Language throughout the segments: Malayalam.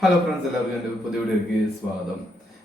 ഹലോ ഫ്രണ്ട്സ് എല്ലാവർക്കും എന്റെ പുതിയ വീഡിയോയ്ക്ക് സ്വാഗതം.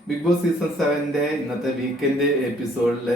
ബിഗ് ബോസ് സീസൺ സെവന്റെ ഇന്നത്തെ വീക്കെൻഡ് എപ്പിസോഡിൽ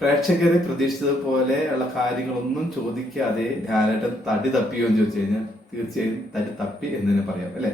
പ്രേക്ഷകരെ പ്രതീക്ഷിച്ചതുപോലെ ഉള്ള കാര്യങ്ങളൊന്നും ചോദിക്കാതെ ലാലേട്ടൻ തടി തപ്പിയോ എന്ന് ചോദിച്ചു കഴിഞ്ഞാൽ തീർച്ചയായും തടി തപ്പി എന്ന് തന്നെ പറയാം അല്ലേ?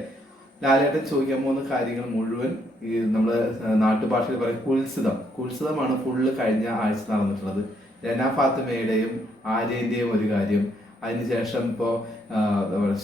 ലാലേട്ടൻ ചോദിക്കാൻ പോകുന്ന കാര്യങ്ങൾ മുഴുവൻ ഈ നമ്മുടെ നാട്ടുഭാഷയിൽ പറയും കുൽസിതം. കുൽസിതമാണ് ഫുള്ള് കഴിഞ്ഞ ആഴ്ച നടന്നിട്ടുള്ളത്. രനാ ഫാത്തിമയുടെയും ആര്യന്റെയും ഒരു കാര്യം. അതിനുശേഷം ഇപ്പോ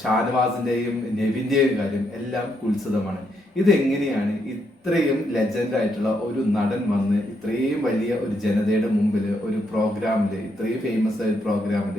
ഷാനവാസിന്റെയും നെവിന്റെയും കാര്യം എല്ലാം കുൽസിതമാണ് ഇതെങ്ങനെയാണ് ഇത്രയും ലെജൻഡ് ആയിട്ടുള്ള ഒരു നടൻ വന്ന് ഇത്രയും വലിയ ഒരു ജനതയുടെ മുമ്പിൽ ഒരു പ്രോഗ്രാമിൽ ഇത്രയും ഫേമസ് ആയ ഒരു പ്രോഗ്രാമിൽ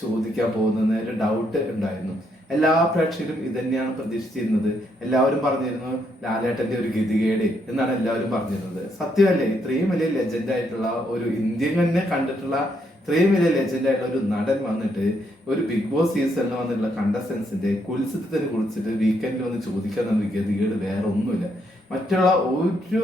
ചോദിക്കാൻ പോകുന്ന ഒരു ഡൗട്ട് ഉണ്ടായിരുന്നു. എല്ലാ പ്രേക്ഷകരും ഇത് തന്നെയാണ് പ്രതീക്ഷിച്ചിരുന്നത്. എല്ലാവരും പറഞ്ഞിരുന്നു ലാലേട്ടന്റെ ഒരു ഗതികേട് എന്നാണ് എല്ലാവരും പറഞ്ഞിരുന്നത്. സത്യമല്ലേ ഇത്രയും വലിയ ലെജൻഡ് ആയിട്ടുള്ള ഒരു ഇന്ത്യൻ തന്നെ കണ്ടിട്ടുള്ള ഇത്രയും വലിയ ലെജൻഡ് ആയിട്ടുള്ള ഒരു നടൻ വന്നിട്ട് ഒരു ബിഗ് ബോസ് സീസണിൽ വന്നിട്ടുള്ള കണ്ടസ്റ്റൻസിന്റെ കുൽസിതത്തിനെ കുറിച്ചിട്ട് വീക്കെൻഡിൽ വന്ന് ചോദിക്കാൻ നമുക്ക് ഗതികേട് വേറെ ഒന്നുമില്ല. മറ്റുള്ള ഒരു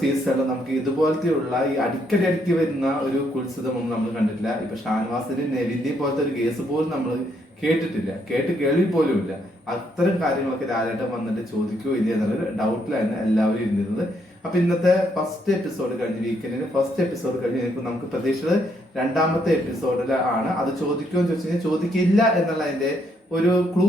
സീസണിൽ നമുക്ക് ഇതുപോലത്തെയുള്ള ഈ അടിക്കടി അടിക്കി വരുന്ന ഒരു കുൽസിതമൊന്നും നമ്മൾ കണ്ടിട്ടില്ല. ഇപ്പൊ ഷാൻവാസിന്റെ നെവിന്റെ പോലത്തെ ഒരു കേസ് പോലും നമ്മൾ കേട്ടിട്ടില്ല. കേട്ട് കേൾവി പോലും ഇല്ല. അത്തരം കാര്യങ്ങളൊക്കെ രാജേട്ടൻ വന്നിട്ട് ചോദിക്കുകയോ ഇല്ല എന്നുള്ളൊരു ഡൗട്ടിലായിരുന്നു എല്ലാവരും ഇരുന്നിരുന്നത്. അപ്പൊ ഇന്നത്തെ ഫസ്റ്റ് എപ്പിസോഡ് കഴിഞ്ഞ് വീക്കെൻഡിന് ഫസ്റ്റ് എപ്പിസോഡ് കഴിഞ്ഞ് നമുക്ക് പ്രതീക്ഷിച്ചത് രണ്ടാമത്തെ എപ്പിസോഡിൽ ആണ് അത് ചോദിക്കുമെന്ന് ചോദിച്ചു കഴിഞ്ഞാൽ ചോദിക്കില്ല എന്നുള്ള അതിന്റെ ഒരു ക്ലൂ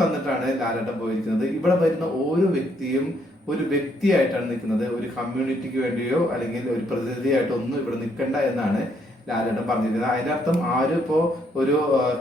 തന്നിട്ടാണ് ലാലേട്ടൻ പോയിരിക്കുന്നത്. ഇവിടെ വരുന്ന ഓരോ വ്യക്തിയും ഒരു വ്യക്തിയായിട്ടാണ് നിൽക്കുന്നത്. ഒരു കമ്മ്യൂണിറ്റിക്ക് വേണ്ടിയോ അല്ലെങ്കിൽ ഒരു പ്രതിനിധിയായിട്ടോ ഒന്നും ഇവിടെ നിൽക്കണ്ട എന്നാണ് ലാലേട്ടൻ പറഞ്ഞിരിക്കുന്നത് അതിന്റെ അർത്ഥം ആരും ഇപ്പോ ഒരു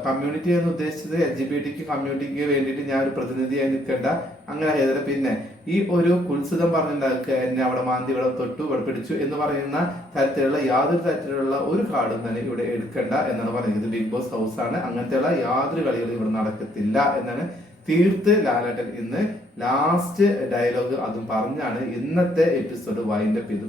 കമ്മ്യൂണിറ്റി എന്ന് ഉദ്ദേശിച്ചത് എൽ ജി ബി ടിക്ക് കമ്മ്യൂണിറ്റിക്ക് വേണ്ടിയിട്ട് ഞാൻ ഒരു പ്രതിനിധിയായി നിൽക്കേണ്ട അങ്ങനെ ചെയ്തത് പിന്നെ ഈ ഒരു കുത്സിതം പറഞ്ഞിട്ടുണ്ടാക്കുക എന്നെ അവിടെ മാന്തി ഇവിടെ തൊട്ടു ഇവിടെ പിടിച്ചു എന്ന് പറയുന്ന തരത്തിലുള്ള യാതൊരു തരത്തിലുള്ള ഒരു കാർഡും തന്നെ ഇവിടെ എടുക്കണ്ട എന്നാണ് പറയുന്നത് ബിഗ് ബോസ് ഹൗസ് ആണ്. അങ്ങനത്തെയുള്ള യാതൊരു കളികളും ഇവിടെ നടക്കത്തില്ല എന്നാണ് തീർത്ത് ലാലേട്ടൻ ഇന്ന് ലാസ്റ്റ് ഡയലോഗ് അതും പറഞ്ഞാണ് ഇന്നത്തെ എപ്പിസോഡ് വൈൻഡപ്പ് ചെയ്ത്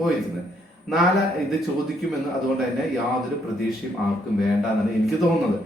പോയിരിക്കുന്നത്. നാല് ഇത് ചോദിക്കുമെന്ന് അതുകൊണ്ട് തന്നെ യാതൊരു പ്രതീക്ഷയും ആർക്കും വേണ്ട എന്നാണ് എനിക്ക് തോന്നുന്നത്.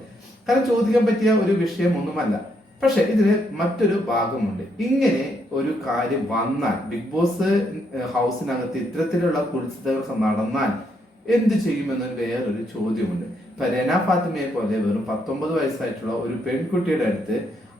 കാരണം ചോദിക്കാൻ പറ്റിയ ഒരു വിഷയം ഒന്നുമല്ല. പക്ഷെ ഇതിന് മറ്റൊരു ഭാഗമുണ്ട്. ഇങ്ങനെ ഒരു കാര്യം വന്നാൽ ബിഗ് ബോസ് ഹൗസിനകത്ത് ഇത്തരത്തിലുള്ള കുളിച്ചിതകൾ നടന്നാൽ എന്ത് ചെയ്യുമെന്നൊരു വേറൊരു ചോദ്യമുണ്ട്. ഇപ്പൊ രന ഫാത്തിമയെ പോലെ വെറും പത്തൊമ്പത് വയസ്സായിട്ടുള്ള ഒരു പെൺകുട്ടിയുടെ അടുത്ത്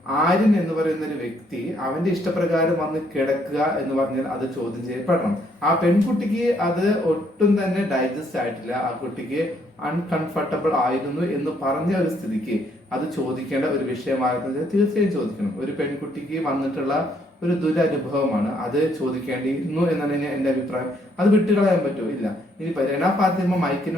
ആര്യൻ എന്ന് പറയുന്ന ഒരു വ്യക്തി അവന്റെ ഇഷ്ടപ്രകാരം വന്ന് കിടക്കുക എന്ന് പറഞ്ഞാൽ അത് ചോദ്യം ചെയ്യപ്പെടണം. ആ പെൺകുട്ടിക്ക് അത് ഒട്ടും തന്നെ ഡൈജസ്റ്റ് ആയിട്ടില്ല. ആ കുട്ടിക്ക് അൺകംഫർട്ടബിൾ ആയിരുന്നു എന്ന് പറഞ്ഞ ഒരു സ്ഥിതിക്ക് അത് ചോദിക്കേണ്ട ഒരു വിഷയമായിരുന്നു തീർച്ചയായും ചോദിക്കണം. ഒരു പെൺകുട്ടിക്ക് വന്നിട്ടുള്ള ഒരു ദുരനുഭവമാണ് അത് ചോദിക്കേണ്ടിയിരുന്നു എന്നാണ് എന്നെ- എന്റെ അഭിപ്രായം. അത് വിട്ടുകളയാൻ പറ്റുമോ? ഇല്ല. ഇനി രണ്ടാം ഫാത്തിമ മൈക്കിന്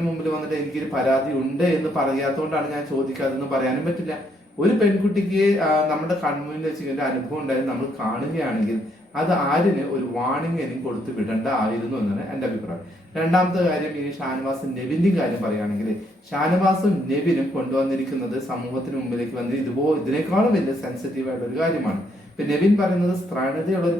മുമ്പിൽ വന്നിട്ട് എനിക്കൊരു പരാതി ഉണ്ട് എന്ന് പറയാത്തതുകൊണ്ടാണ് ഞാൻ ചോദിക്കാതെന്ന് പറയാനും പറ്റില്ല. ഒരു പെൺകുട്ടിക്ക് നമ്മുടെ കൺമുന്നിൽ വെച്ച് ഇങ്ങനെ അനുഭവം ഉണ്ടായത് നമ്മൾ കാണുകയാണെങ്കിൽ അത് ആരിന് ഒരു വാണിംഗ് എനിക്ക് കൊടുത്ത് വിടേണ്ട ആയിരുന്നു എന്നാണ് എന്റെ അഭിപ്രായം. രണ്ടാമത്തെ കാര്യം ഇനി ഷാനവാസും നെവിന്റെയും കാര്യം പറയുകയാണെങ്കിൽ ഷാനവാസും നെവിനും കൊണ്ടുവന്നിരിക്കുന്നത് സമൂഹത്തിന് മുമ്പിലേക്ക് വന്ന് ഇതുപോ ഇതിനേക്കാളും വലിയ സെൻസിറ്റീവ് ആയിട്ടുള്ള ഒരു കാര്യമാണ്. ഇപ്പൊ നെവിൻ പറയുന്നത് സ്ത്രണതയുള്ള ഒരു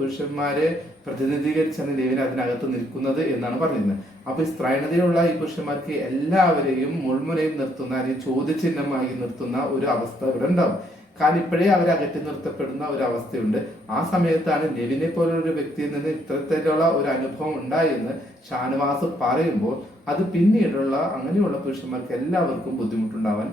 പുരുഷന്മാരെ പ്രതിനിധീകരിച്ചാണ് നെവിൻ അതിനകത്ത് നിൽക്കുന്നത് എന്നാണ് പറയുന്നത്. അപ്പൊ സ്ത്രൈണതയുള്ള ഈ പുരുഷന്മാർക്ക് എല്ലാവരെയും മുൾമുനയിൽ നിർത്തുന്ന അല്ലെങ്കിൽ ചോദ്യചിഹ്നമായി നിർത്തുന്ന ഒരു അവസ്ഥ ഇവിടെ ഉണ്ടാവും. കാരണം ഇപ്പോഴേ അവർ അകറ്റി നിർത്തപ്പെടുന്ന ഒരു അവസ്ഥയുണ്ട്. ആ സമയത്താണ് നെവിനെ പോലുള്ള വ്യക്തിയിൽ നിന്ന് ഇത്തരത്തിലുള്ള ഒരു അനുഭവം ഉണ്ടായെന്ന് ഷാനവാസ് പറയുമ്പോൾ അത് പിന്നീടുള്ള അങ്ങനെയുള്ള പുരുഷന്മാർക്ക് എല്ലാവർക്കും ബുദ്ധിമുട്ടുണ്ടാവാൻ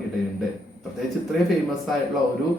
ഇടയുണ്ട്. പ്രത്യേകിച്ച് ഇത്രയും ഫേമസ് ആയിട്ടുള്ള ഒരു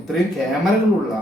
ഇത്രയും ക്യാമറകളുള്ള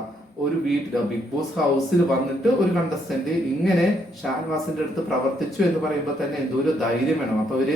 ഒരു വീട്ടിൽ ബിഗ് ബോസ് ഹൗസിൽ വന്നിട്ട് ഒരു കണ്ടസ്റ്റന്റ് ഇങ്ങനെ ഷാൻവാസിന്റെ അടുത്ത് പ്രവർത്തിച്ചു എന്ന് പറയുമ്പോൾ തന്നെ എന്തോ ഒരു ധൈര്യം വേണം. അപ്പൊ അവർ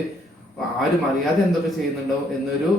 ആരും അറിയാതെ എന്തൊക്കെ ചെയ്യുന്നുണ്ടോ എന്നൊരു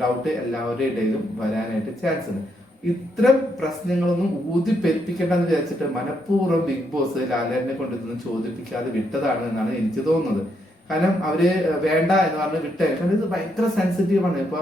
ഡൗട്ട് എല്ലാവരുടെ ഇടയിലും വരാനായിട്ട് ചാൻസ് ഉണ്ട്. ഇത്തരം പ്രശ്നങ്ങളൊന്നും ഊതി പെരുപ്പിക്കേണ്ടെന്ന് വിചാരിച്ചിട്ട് മനഃപൂർവം ബിഗ് ബോസ് ലാലേനെ കൊണ്ടിരുന്ന് ചോദിപ്പിക്കാതെ വിട്ടതാണ് എന്നാണ് എനിക്ക് തോന്നുന്നത്. കാരണം അവർ വേണ്ട എന്ന് പറഞ്ഞ് വിട്ടേ. കാരണം ഇത് ഭയങ്കര സെൻസിറ്റീവ് ആണ്. ഇപ്പൊ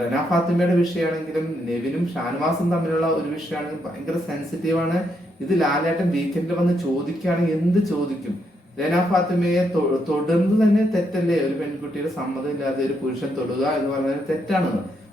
റെന ഫാത്തിമയുടെ വിഷയമാണെങ്കിലും നെവിനും ഷാനവാസും തമ്മിലുള്ള ഒരു വിഷയമാണെങ്കിലും ഭയങ്കര സെൻസിറ്റീവ് ആണ്. ഇത് ലാലേട്ടൻ വീക്കെൻഡിൽ വന്ന് ചോദിക്കുകയാണെങ്കിൽ എന്ത് ചോദിക്കും? റെന ഫാത്തിമയെ തൊടുന്നത് തന്നെ തെറ്റല്ലേ? ഒരു പെൺകുട്ടിയുടെ സമ്മതം ഇല്ലാതെ ഒരു പുരുഷൻ തൊടുക എന്ന് പറഞ്ഞാൽ തെറ്റാണ്.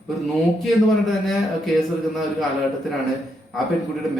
ഒരു നോക്കി എന്ന് പറഞ്ഞിട്ട് തന്നെ കേസ് എടുക്കുന്ന ഒരു കാലഘട്ടത്തിലാണ് ആ പെൺകുട്ടിയുടെ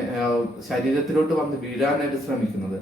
ശരീരത്തിലോട്ട് വന്ന് വീഴാനായിട്ട് ശ്രമിക്കുന്നത്.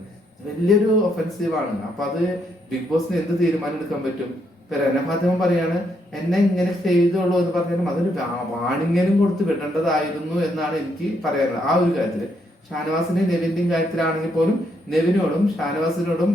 വലിയൊരു ഒഫൻസീവ് ആണ്. അപ്പൊ അത് ബിഗ് ബോസിന് എന്ത് തീരുമാനം എടുക്കാൻ പറ്റും? റെന ഫാത്തിമ പറയാണ് എന്നെ ഇങ്ങനെ ചെയ്തോളൂ എന്ന് പറഞ്ഞാലും അതൊരു വാണിങ്ങനും കൊടുത്ത് വിടേണ്ടതായിരുന്നു എന്നാണ് എനിക്ക് പറയാനുള്ളത്. ആ ഒരു കാര്യത്തിൽ. ഷാനവാസിന്റെ നെവിന്റെയും കാര്യത്തിലാണെങ്കിൽ പോലും നെവിനോടും ഷാനവാസിനോടും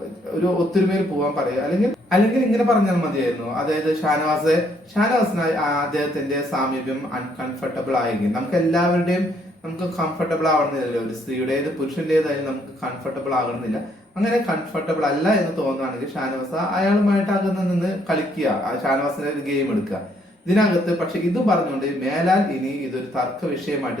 ഒരു ഒത്തൊരുമയിൽ പോവാൻ പറയുക. അല്ലെങ്കിൽ അല്ലെങ്കിൽ ഇങ്ങനെ പറഞ്ഞാൽ മതിയായിരുന്നു. അതായത് ഷാനവാസ് ഷാനവാസിന് അദ്ദേഹത്തിന്റെ സാമീപ്യം അൺകംഫർട്ടബിൾ ആയെങ്കിൽ നമുക്ക് എല്ലാവരുടെയും നമുക്ക് കംഫർട്ടബിൾ ആവണമെന്നില്ലല്ലോ. ഒരു സ്ത്രീയുടേത് പുരുഷന്റേതായാലും നമുക്ക് കംഫർട്ടബിൾ ആകണമെന്നില്ല. അങ്ങനെ കംഫർട്ടബിൾ അല്ല എന്ന് തോന്നുകയാണെങ്കിൽ ഷാനവാസ് അയാളുമായിട്ട് അകന്ന് നിന്ന് കളിക്കുക. ആ ഷാനവാസിന്റെ ഒരു ഗെയിം എടുക്കുക. ഇതിനകത്ത് പക്ഷെ ഇത് പറഞ്ഞുകൊണ്ട് മേലാൽ ഇനി ഇതൊരു തർക്ക വിഷയമായിട്ട്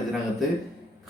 ഇതിനകത്ത്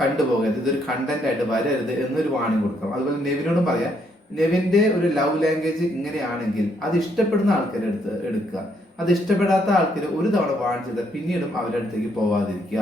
കണ്ടുപോകരുത്. ഇതൊരു കണ്ടന്റ് ആയിട്ട് വരരുത് എന്നൊരു വാണിംഗ് കൊടുക്കണം. അതുപോലെ നെവിനോടും പറയാം നെവിന്റെ ഒരു ലവ് ലാംഗ്വേജ് ഇങ്ങനെയാണെങ്കിൽ അത് ഇഷ്ടപ്പെടുന്ന ആൾക്കാരെ എടുത്ത് എടുക്കുക. അത് ഇഷ്ടപ്പെടാത്ത ആൾക്കാർ ഒരു തവണ വാൺ ചെയ്താൽ പിന്നീടും അവരുടെ അടുത്തേക്ക് പോവാതിരിക്കുക.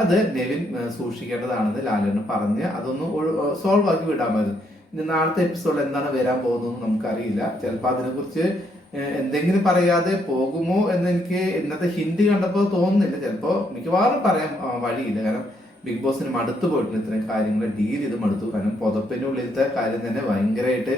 അത് നെവിൻ സൂക്ഷിക്കേണ്ടതാണെന്ന് ലാലേട്ടൻ പറഞ്ഞ് അതൊന്ന് സോൾവ് ആക്കി മതി ഇനി നാളത്തെ എപ്പിസോഡ് എന്താണ് വരാൻ പോകുന്നതെന്ന് നമുക്കറിയില്ല. ചിലപ്പോൾ അതിനെക്കുറിച്ച് എന്തെങ്കിലും പറയാതെ പോകുമോ എന്ന് എനിക്ക് ഇന്നത്തെ ഹിന്ദി കണ്ടപ്പോൾ തോന്നുന്നില്ല. ചിലപ്പോൾ മിക്കവാറും പറയാൻ വഴിയില്ല. കാരണം ബിഗ് ബോസിന് മടുത്തു പോയിട്ടുണ്ട്. ഇത്രയും കാര്യങ്ങൾ ഡീൽ ചെയ്ത് മടുത്തു. കാരണം പുതപ്പിനുള്ളിലത്തെ കാര്യം തന്നെ ഭയങ്കരമായിട്ട്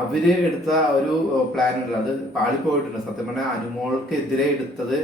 അവർ എടുത്ത ഒരു പ്ലാൻ ഉണ്ട് അത് പാളിപ്പോയിട്ടുണ്ട് സത്യം പറഞ്ഞാൽ അനുമോൾക്കെതിരെ എടുത്തത്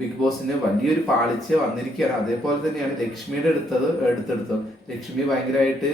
ബിഗ് ബോസിന് വലിയൊരു പാളിച്ച് വന്നിരിക്കുകയാണ്. അതേപോലെ തന്നെയാണ് ലക്ഷ്മിയുടെ എടുത്തത് എടുത്തെടുത്തത്. ലക്ഷ്മി ഭയങ്കരമായിട്ട്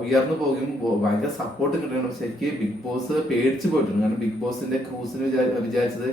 ഉയർന്നു പോകും. ഭയങ്കര സപ്പോർട്ട് കിട്ടണം ശരിക്ക് ബിഗ് ബോസ് പേടിച്ചു പോയിട്ടുണ്ട്. കാരണം ബിഗ് ബോസിന്റെ ക്രൂസിന് വിചാരിച്ചത്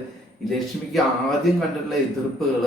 ലക്ഷ്മിക്ക് ആദ്യം കണ്ടിട്ടുള്ള എതിർപ്പുകൾ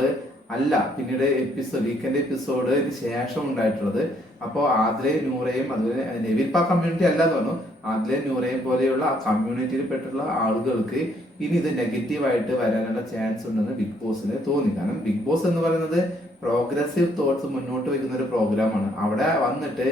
അല്ല പിന്നീട് എപ്പിസോഡ് വീക്കെൻഡ് എപ്പിസോഡ് ശേഷം ഉണ്ടായിട്ടുള്ളത്. അപ്പോൾ ആദിലെ നൂറയും അതുപോലെ നെവിൽ പാ കമ്മ്യൂണിറ്റി അല്ല പറഞ്ഞു. ആദിലെ നൂറയും പോലെയുള്ള ആ കമ്മ്യൂണിറ്റിയിൽ പെട്ടുള്ള ആളുകൾക്ക് ഇനി ഇത് നെഗറ്റീവായിട്ട് വരാനുള്ള ചാൻസ് ഉണ്ടെന്ന് ബിഗ് ബോസിന് തോന്നി. കാരണം ബിഗ് ബോസ് എന്ന് പറയുന്നത് പ്രോഗ്രസീവ് തോട്ട്സ് മുന്നോട്ട് വയ്ക്കുന്ന ഒരു പ്രോഗ്രാമാണ് അവിടെ വന്നിട്ട്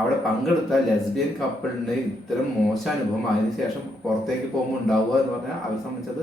അവിടെ പങ്കെടുത്ത ലെസ്ബിയൻ കപ്പിളിന് ഇത്തരം മോശം അനുഭവം അതിനുശേഷം പുറത്തേക്ക് പോകുമ്പോൾ ഉണ്ടാവുക എന്ന് പറഞ്ഞാൽ അവരെ സംബന്ധിച്ചത്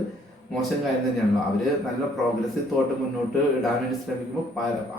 മോശം കാര്യം തന്നെയാണല്ലോ. അവർ നല്ല പ്രോഗ്രസീവ് തോട്ട് മുന്നോട്ട് ഇടാൻ വേണ്ടി ശ്രമിക്കുമ്പോൾ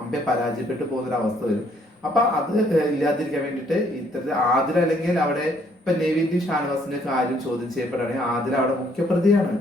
അമ്പയെ പരാജയപ്പെട്ടു പോകുന്ന ഒരു അവസ്ഥ വരും. അപ്പൊ അത് ഇല്ലാതിരിക്കാൻ വേണ്ടിയിട്ട് ഇത്തരത്തിൽ ആതിര അല്ലെങ്കിൽ അവിടെ ഇപ്പൊ നെവിന്റെ ഷാനവാസിന്റെ കാര്യം ചോദ്യം ചെയ്യപ്പെടുകയാണെങ്കിൽ ആതിര അവിടെ മുഖ്യപ്രതിയാണ്.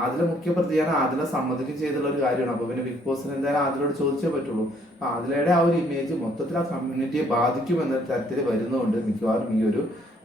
ആദില മുഖ്യ പ്രതിയാണ് ആദില സമ്മതിക്കും ചെയ്തുള്ള ഒരു കാര്യമാണ്. അപ്പൊ പിന്നെ ബിഗ് ബോസിന് എന്തായാലും ആദിലോട് ചോദിച്ചേ പറ്റുള്ളൂ. അപ്പൊ ആദിലയുടെ ആ ഒരു ഇമേജ് മൊത്തത്തിൽ ആ കമ്മ്യൂണിറ്റിയെ ബാധിക്കും എന്ന തരത്തിൽ വരുന്നതുകൊണ്ട് മിക്കവാറും ഈ ഒരു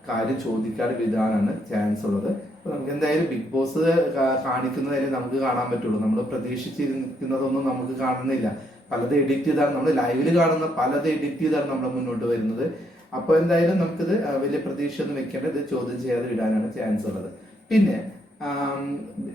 കാര്യം ചോദിക്കാതെ വിധാനാണ് ചാൻസ് ഉള്ളത്. അപ്പൊ നമുക്ക് എന്തായാലും ബിഗ് ബോസ് കാണിക്കുന്നതായാലും നമുക്ക് കാണാൻ പറ്റുള്ളൂ. നമ്മൾ പ്രതീക്ഷിച്ചിരിക്കുന്നതൊന്നും നമുക്ക് കാണുന്നില്ല. പലത് എഡിറ്റ് ചെയ്താണ് നമ്മൾ ലൈവിൽ കാണുന്ന പലത് എഡിറ്റ് ചെയ്താണ് നമ്മുടെ മുന്നോട്ട് വരുന്നത്. അപ്പൊ എന്തായാലും നമുക്കിത് വലിയ പ്രതീക്ഷ ഒന്നും വെക്കേണ്ട ഇത് ചോദ്യം ചെയ്യാതെ വിടാനാണ് ചാൻസ് ഉള്ളത്. പിന്നെ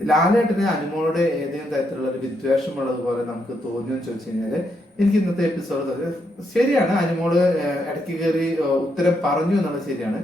ലാലേട്ടന് അനുമോളോട് ഏതെങ്കിലും തരത്തിലുള്ള ഒരു വിദ്വേഷമുള്ളതുപോലെ നമുക്ക് തോന്നിയെന്ന് ചോദിച്ചു കഴിഞ്ഞാൽ എനിക്ക് ഇന്നത്തെ എപ്പിസോഡ് ശരിയാണ് അനുമോൾ ഇടയ്ക്ക് കയറി ഉത്തരം പറഞ്ഞു എന്നുള്ളത് ശരിയാണ്.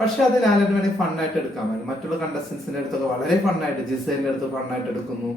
പക്ഷെ അത് ലാലേട്ടൻ വേണമെങ്കിൽ ഫണ്ണായിട്ട് എടുക്കാമായിരുന്നു മറ്റുള്ള കണ്ടസ്റ്റൻസിന്റെ അടുത്തൊക്കെ വളരെ ഫണ്ണായിട്ട് ജിസേലിന്റെ അടുത്ത് ഫണ്ണായിട്ട് എടുക്കുന്നു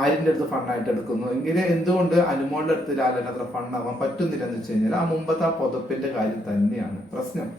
ആര്യന്റെ അടുത്ത് ഫണ്ണായിട്ട് എടുക്കുന്നു. എങ്കിലും എന്തുകൊണ്ട് അനുമോളുടെ അടുത്ത് ലാലേട്ടൻ അത്ര ഫണ്ണാവാൻ പറ്റുന്നില്ല എന്ന് വെച്ച് കഴിഞ്ഞാൽ ആ മുമ്പത്തെ ആ പുതപ്പിന്റെ കാര്യം തന്നെയാണ്. പ്രശ്നം.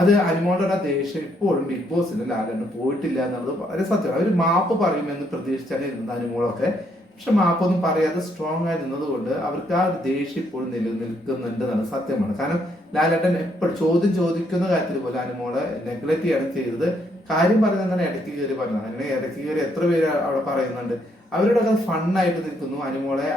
അത് അനുമോളുടെ ദേഷ്യം ഇപ്പോഴും ബിഗ് ബോസിൽ ലാലേട്ടൻ പോയിട്ടില്ല എന്നുള്ളത് വളരെ സത്യമാണ്. അവർ മാപ്പ് പറയുമെന്ന് പ്രതീക്ഷിച്ചാണ് ഇരുന്നത് അനുമോളൊക്കെ. പക്ഷെ മാപ്പൊന്നും പറയാതെ സ്ട്രോങ് ആയി നിന്നതുകൊണ്ട് അവർക്ക് ആ ഒരു ദേഷ്യം ഇപ്പോഴും നിലനിൽക്കുന്നുണ്ട് എന്നാണ് സത്യമാണ്. കാരണം ലാലേട്ടൻ എപ്പോഴും ചോദ്യം ചോദിക്കുന്ന കാര്യത്തിൽ പോലെ അനുമോളെ നെഗ്ലക്ട് ചെയ്യാണ് ചെയ്തത്. കാര്യം പറയുന്നത് തന്നെ ഇടയ്ക്ക് കയറി പറഞ്ഞു അങ്ങനെ ഇടയ്ക്ക് കയറി എത്ര പേര് അവിടെ പറയുന്നുണ്ട്. അവരോടൊക്കെ ഫണ്ണായിട്ട് നിൽക്കുന്നു. അനുമോളെ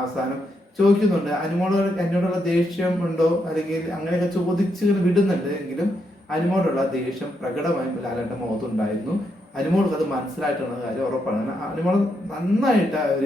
അവസാനം ചോദിക്കുന്നുണ്ട്. അനുമോളോട് എന്നോടുള്ള ദേഷ്യം ഉണ്ടോ? അല്ലെങ്കിൽ അങ്ങനെയൊക്കെ ചോദിച്ച് വിടുന്നുണ്ട്. എങ്കിലും അനുമോടുള്ള ദേഷ്യം പ്രകടമായും ലാലേട്ടൻ മുഖത്തുണ്ടായിരുന്നു. അനുമോൾക്ക് അത് മനസ്സിലായിട്ടുള്ള കാര്യം ഉറപ്പാണ്. അനുമോൾ നന്നായിട്ട് അവർ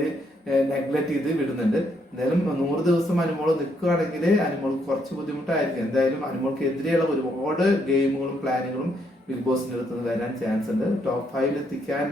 നെഗ്ലക്ട് ചെയ്ത് വിടുന്നുണ്ട്. എന്തായാലും നൂറ് ദിവസം അനുമോൾ നിൽക്കുകയാണെങ്കിൽ അനുമോൾക്ക് കുറച്ച് ബുദ്ധിമുട്ടായിരിക്കും. എന്തായാലും അനുമോൾക്ക് എതിരെയുള്ള ഒരുപാട് ഗെയിമുകളും പ്ലാനുകളും ബിഗ് ബോസിന്റെ അടുത്ത് നിന്ന് വരാൻ ചാൻസ് ഉണ്ട്. ടോപ്പ് ഫൈവിൽ എത്തിക്കാൻ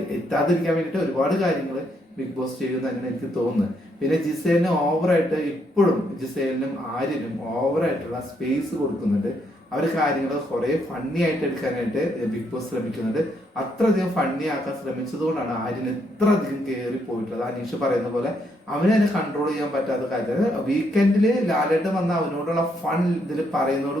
എത്താതിരിക്കാൻ വേണ്ടിയിട്ട് ഒരുപാട് കാര്യങ്ങൾ ബിഗ് ബോസ് ചെയ്യുന്ന തന്നെ എനിക്ക് തോന്നുന്നു. പിന്നെ ജിസേലിന് ഓവറായിട്ട് ഇപ്പോഴും ജിസേലിനും ആര്യനും ഓവറായിട്ടുള്ള സ്പേസ് കൊടുക്കുന്നുണ്ട്. അവർ കാര്യങ്ങൾ കുറെ ഫണ്ണി ആയിട്ട് എടുക്കാനായിട്ട് ബിഗ് ബോസ് ശ്രമിക്കുന്നുണ്ട്. അത്രയധികം ഫണ്ണി ആക്കാൻ ശ്രമിച്ചതുകൊണ്ടാണ് ആര്യൻ ഇത്ര അധികം കയറി പോയിട്ടുള്ളത്. അനീഷ് പറയുന്ന പോലെ അവനെ അതിനെ കൺട്രോൾ ചെയ്യാൻ പറ്റാത്ത കാര്യം വീക്കെൻഡിൽ ലാലേട്ട് വന്ന അവനോടുള്ള ഫൺ ഇതിൽ പറയുന്നതോട്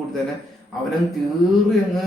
കൂടി തന്നെ അവനെ കീറി അങ്ങ്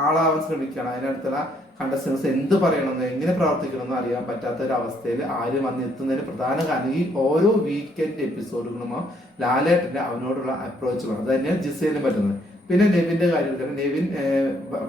ആളാവാൻ ശ്രമിക്കുകയാണ്. അതിനടുത്തുള്ള കണ്ടസ്റ്റൻസ് എന്ത് പറയണമെന്ന് എങ്ങനെ പ്രവർത്തിക്കണമെന്ന് അറിയാൻ പറ്റാത്ത ഒരു അവസ്ഥയിൽ ആര് വന്ന് എത്തുന്നതിന് പ്രധാന കാരണം ഈ ഓരോ വീക്കെൻഡ് എപ്പിസോഡുകളും ലാലേട്ടന്റെ അവനോടുള്ള അപ്രോച്ച് അത് തന്നെയാണ് ജിസേലിന് പറ്റുന്നത്. പിന്നെ നെവിന്റെ കാര്യം നെവിൻ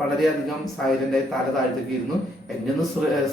വളരെയധികം സൈലന്റ് ആയി തല താഴ്ത്തേക്ക് ഇരുന്നു എന്നെ ഒന്ന്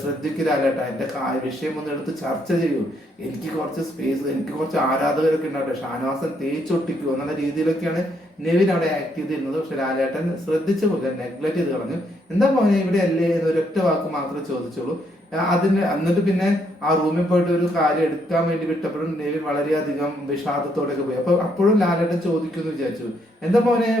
ശ്രദ്ധിക്കലാലേട്ട എന്റെ വിഷയം ഒന്ന് എടുത്ത് ചർച്ച ചെയ്യൂ. എനിക്ക് കുറച്ച് സ്പേസ് എനിക്ക് കുറച്ച് ആരാധകരൊക്കെ ഉണ്ടാവട്ടെ ഷാനവാസൻ തേച്ചൊട്ടിക്കൂ എന്നുള്ള രീതിയിലൊക്കെയാണ് നെവിൻ അവിടെ ആക്ട് ചെയ്തിരുന്നത്. പക്ഷെ ലാലേട്ടൻ ശ്രദ്ധിച്ചു പോലെ നെഗ്ലക്ട് ചെയ്ത് കളഞ്ഞു. എന്താ മോനെ ഇവിടെ അല്ലേ? എന്ന് ഒരൊറ്റ വാക്ക് മാത്രമേ ചോദിച്ചുള്ളൂ. അതിന് എന്നിട്ട് പിന്നെ ആ റൂമിൽ പോയിട്ട് ഒരു കാര്യം എടുക്കാൻ വേണ്ടി വിട്ടപ്പോഴും നെവിൻ വളരെയധികം വിഷാദത്തോടെയൊക്കെ പോയി. അപ്പൊ അപ്പോഴും ലാലേട്ടൻ ചോദിക്കുന്നു വിചാരിച്ചു. എന്താ മോനെ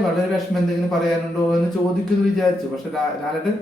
വളരെ വിഷമം എന്തെങ്കിലും പറയാനുണ്ടോ? എന്ന് ചോദിക്കുന്നു വിചാരിച്ചു. പക്ഷെ ലാലേട്ടൻ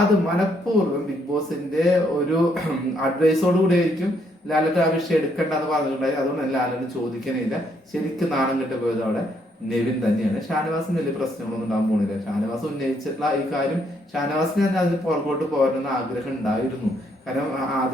അത് മനഃപൂർവം ബിഗ് ബോസിന്റെ ഒരു അഡ്വൈസോട് കൂടി ആയിരിക്കും ലാലേട്ടൻ ആ വിഷയം എടുക്കണ്ടെന്ന് പറഞ്ഞിട്ടുണ്ടായി അതുകൊണ്ട് ലാലേട്ടൻ ചോദിക്കാനില്ല ശരിക്കും നാണം കെട്ട് പോയത് അവിടെ നെവിൻ തന്നെയാണ്. ഷാനവാസിന് വലിയ പ്രശ്നങ്ങളൊന്നും ഉണ്ടാകാൻ പോണില്ല. ഷാനവാസ് ഉന്നയിച്ചിട്ടുള്ള ഈ കാര്യം ഷാനവാസിന് തന്നെ അതിന് പുറകോട്ട് പോകാനെന്ന് ആഗ്രഹം ഉണ്ടായിരുന്നു. കാരണം ആ,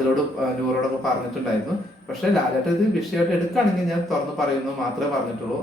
നൂറോടൊക്കെ പറഞ്ഞിട്ടുണ്ടായിരുന്നു. പക്ഷെ ലാലേട്ട ഇത് വിഷയമായിട്ട് എടുക്കുകയാണെങ്കിൽ ഞാൻ തുറന്ന് പറയുന്നു മാത്രമേ പറഞ്ഞിട്ടുള്ളൂ.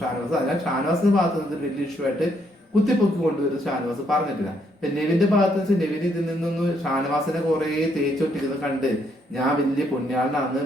ഷാനവാസ് അതിനാൽ ഷാനവാസിന്റെ ഭാഗത്ത് നിന്ന് വലിയ ഇഷ്യൂ ആയിട്ട് കുത്തിപ്പൊക്കി കൊണ്ടുവരുന്ന ഷാനവാസ് പറഞ്ഞിട്ടില്ല. നെവിന്റെ ഭാഗത്ത് വെച്ച് നെവിൻ ഇതിൽ നിന്നൊന്ന് ഷാനവാസിനെ കുറെ തേച്ചൊട്ടിക്കുന്നത് കണ്ട് ഞാൻ വലിയ പുണ്യാളനാണെന്ന്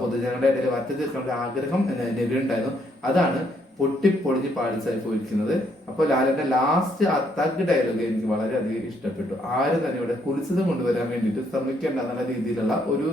പൊതുജനങ്ങളുടെ ഇടയിൽ വരത്തി തീർക്കേണ്ട ആഗ്രഹം നെവിൻ ഉണ്ടായിരുന്നു. അതാണ് പൊട്ടിപ്പൊളിഞ്ഞ് പാളിച്ചായി പോയിരിക്കുന്നത്. അപ്പോൾ ലാലന്റെ ലാസ്റ്റ് ആ തഗ് ഡയലോഗ് എനിക്ക് വളരെയധികം ഇഷ്ടപ്പെട്ടു. ആരും തന്നെ ഇവിടെ കുളിച്ചത് കൊണ്ടുവരാൻ വേണ്ടിയിട്ട് ശ്രമിക്കേണ്ട എന്നുള്ള രീതിയിലുള്ള ഒരു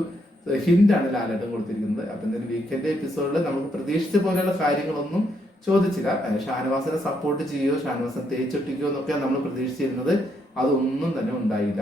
ഹിന്റ് ആണ് ലാലേട്ടൻ കൊടുത്തിരിക്കുന്നത്. അപ്പൊ എന്തായാലും വീക്കെൻഡ് എപ്പിസോഡിൽ നമുക്ക് പ്രതീക്ഷിച്ച പോലെയുള്ള കാര്യങ്ങളൊന്നും ചോദിച്ചില്ല. ഷാനവാസിനെ സപ്പോർട്ട് ചെയ്യോ ഷാനവാസിനെ തേച്ചൊട്ടിക്കോ എന്നൊക്കെ നമ്മൾ പ്രതീക്ഷിച്ചിരുന്നത് അതൊന്നും തന്നെ ഉണ്ടായില്ല.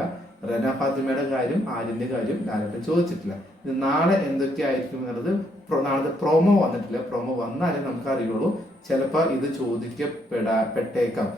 റന ഫാത്തിമയുടെ കാര്യം ആര്യന്റെ കാര്യം ലാലേട്ടൻ ചോദിച്ചിട്ടില്ല. ഇത് നാളെ എന്തൊക്കെയായിരിക്കും എന്നുള്ളത് നാളത്തെ പ്രൊമോ വന്നിട്ടില്ല. പ്രൊമോ വന്നാലേ നമുക്ക് അറിയുള്ളൂ. ചിലപ്പോൾ ഇത് ചോദിക്കപ്പെടാ പെട്ടേക്കാം.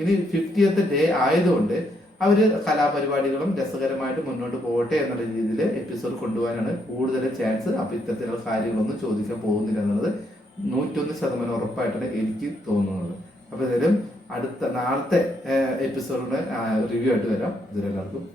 ഇനി ഫിഫ്റ്റിയത്ത് ഡേ ആയതുകൊണ്ട് അവർ കലാപരിപാടികളും രസകരമായിട്ട് മുന്നോട്ട് പോകട്ടെ എന്നുള്ള രീതിയിൽ എപ്പിസോഡ് കൊണ്ടുപോകാനാണ് കൂടുതൽ ചാൻസ് അപ്പം ഇത്തരത്തിലുള്ള കാര്യങ്ങളൊന്നും ചോദിക്കാൻ പോകുന്നില്ല എന്നുള്ളത് നൂറ്റൊന്ന് ശതമാനം ഉറപ്പായിട്ടാണ് എനിക്ക് തോന്നുന്നത്. അപ്പോൾ ഇതിലും അടുത്ത നാളത്തെ എപ്പിസോഡിന് റിവ്യൂ ആയിട്ട് വരാം. ഇതിലെല്ലാവർക്കും